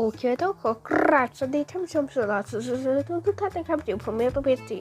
โอเคต้องขอกราบสวัสดีท่านผู้ชมสุดหล่อสุดๆทุกทุกๆท่านนะครับอยู่ผมเมลตัวเพจิ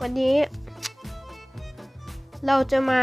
วันนี้ เราจะมา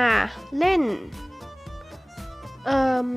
เล่น เอ่อ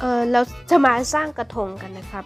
เออเราจะมาสร้างกระทงกันนะครับ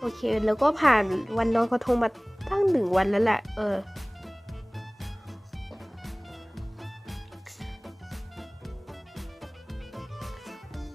โอเค แล้วก็ผ่านวันลอยกระทงมาตั้งหนึ่งวันแล้วแหละ เออ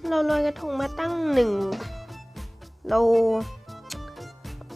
เราลอยกระทงมาตั้งหนึ่งเรา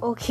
โอเค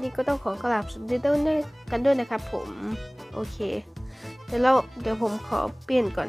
นี่ก็ต้องขอกราบสวัสดีด้วยกันด้วยนะครับผม โอเค เดี๋ยวเราเดี๋ยวผมขอเปลี่ยนก่อน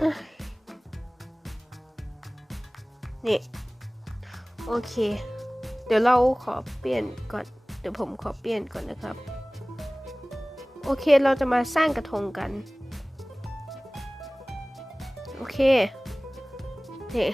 อนี่ โอเค เดี๋ยวเราขอเปลี่ยนก่อน เดี๋ยวผมขอเปลี่ยนก่อนนะครับ โอเคเราจะมาสร้างกระทงกัน โอเคเนี่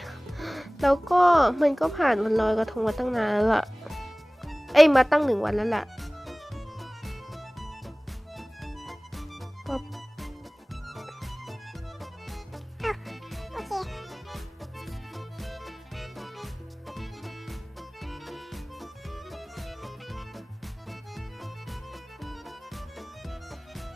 แล้วก็มันก็ผ่านวันลอยกระทงมาตั้งนานแล้วล่ะ เอ้ยมาตั้งหนึ่งวันแล้วล่ะ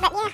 ไม่ไ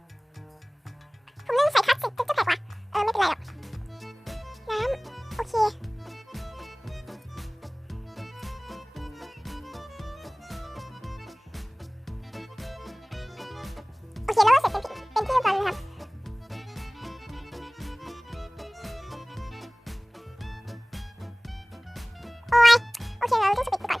โอ้ยโอเคเราต้องสปีดไปก่อน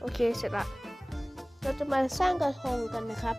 โอเคเสร็จละ เราจะมาสร้างกระทงกันนะครับ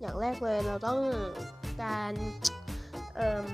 อย่างแรกเลยเราต้องการเอ่อ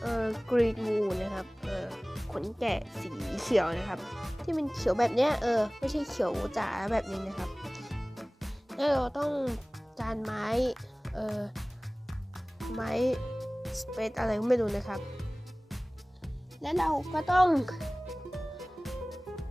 เอ่อกรีนวูนะครับเออขนแกะสีเขียวนะครับ ที่เป็นเขียวแบบเนี้ยเออไม่ใช่เขียวจ๋าแบบนี้นะครับแล้วเราต้องการไม้เออไม้สเปซอะไรก็ไม่รู้นะครับ และเราก็ต้อง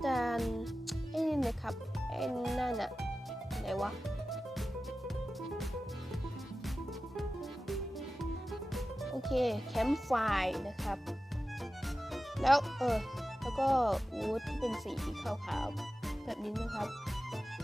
การไอ้นี่นะครับไอ้นั่นอะไหนวะโอเคแคมป์ไฟนะครับ แล้วเออแล้วก็วูดที่เป็นสีขาวๆแบบนี้นะครับ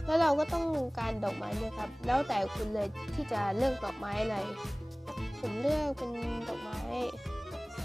แล้วเราก็ต้องการดอกไม้ด้วยครับ แล้วแต่คุณเลยที่จะเลือกดอกไม้อะไร ผมเลือกเป็นดอกไม้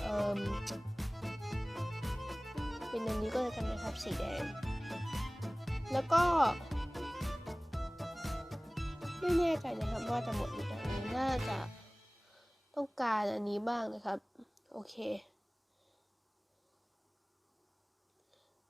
เอ่อ เป็นอันนี้ก็แล้วกันนะครับสีแดง แล้วก็ไม่แน่ใจนะครับว่าจะหมดหรือยังน่าจะต้องการอันนี้บ้างนะครับ โอเค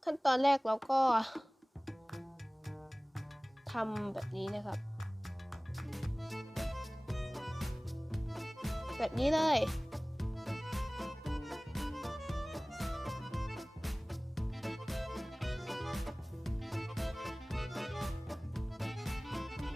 ขั้นตอนแรกเราก็ทำแบบนี้นะครับ แบบนี้เลย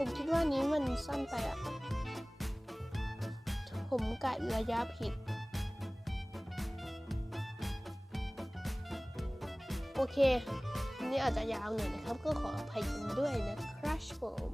ผมคิดว่านี้มันสั้นไปอะผมกะระยะผิด โอเคอันนี้อาจจะยาวหน่อยนะครับ ก็ขออภัยกันด้วยนะ ครับผม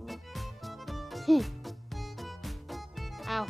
ฮึเอาว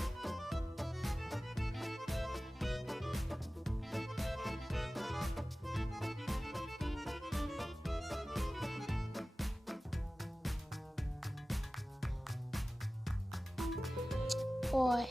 boy.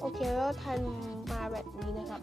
โอเคแล้วทันมาแบบนี้นะครับ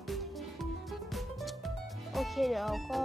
โอเคเดี๋ยวเราก็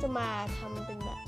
จะมาทำเป็นแบบ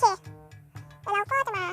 เคแล้วเราก็จะมา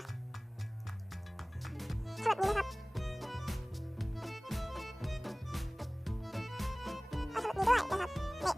ทำแบบนี้นะครับเอาทำแบบนี้ด้วยนะครับนี่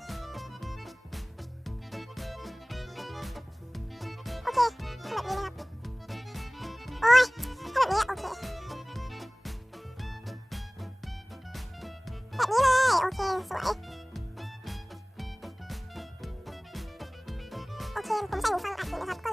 โอเคทำแบบนี้นะครับโอ้ยทำแบบนี้โอเคแบบนี้เลยโอเคสวยโอเคผมใส่หูฟังอัดอยู่นะครับ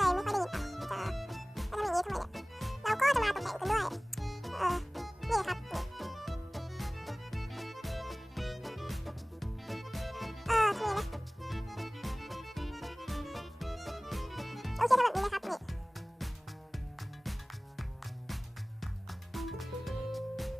เคทำแบบนี้นะครับนี่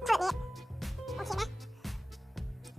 ทำแบบนี้โอเคนะ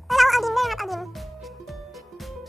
แล้วเราเอาดินด้วยนะครับเอาดิน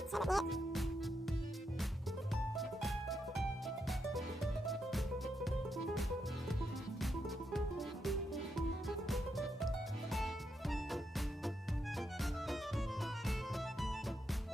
ใส่แบบนี้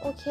โอเค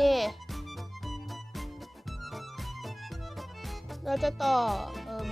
เราจะต่อ เอ่ม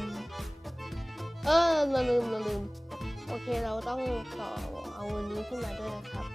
เออเราลืมเราลืม โอเค เราต้องต่อเอาอันนี้ขึ้นมาด้วยนะครับ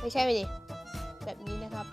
ไม่ใช่ไปดิ แบบนี้นะครับ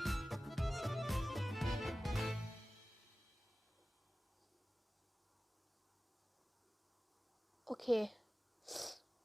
โอเค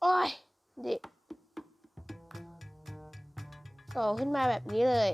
โอ้ยเด็ก ต่อขึ้นมาแบบนี้เลย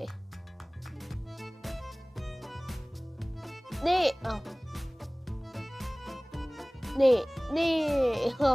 นี่เอานี่ นี่โอ้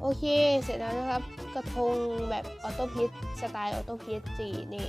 โอเค เสร็จแล้วนะครับ กระทงแบบออโต้พิทสไตล์ออโต้พิทสีนี่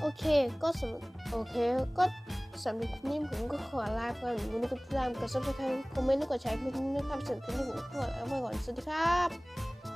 โอเค ก็สำโอเค ก็ สำหรับคลิปนี้ผมก็ขอลาไปก่อนวันนี้ก็ติดตามกดซับสไครต์คอมเมนต์และกดแชร์คลิปนี้นะครับสำหรับคลิปนี้ผมขอลาไปก่อนสวัสดีครับ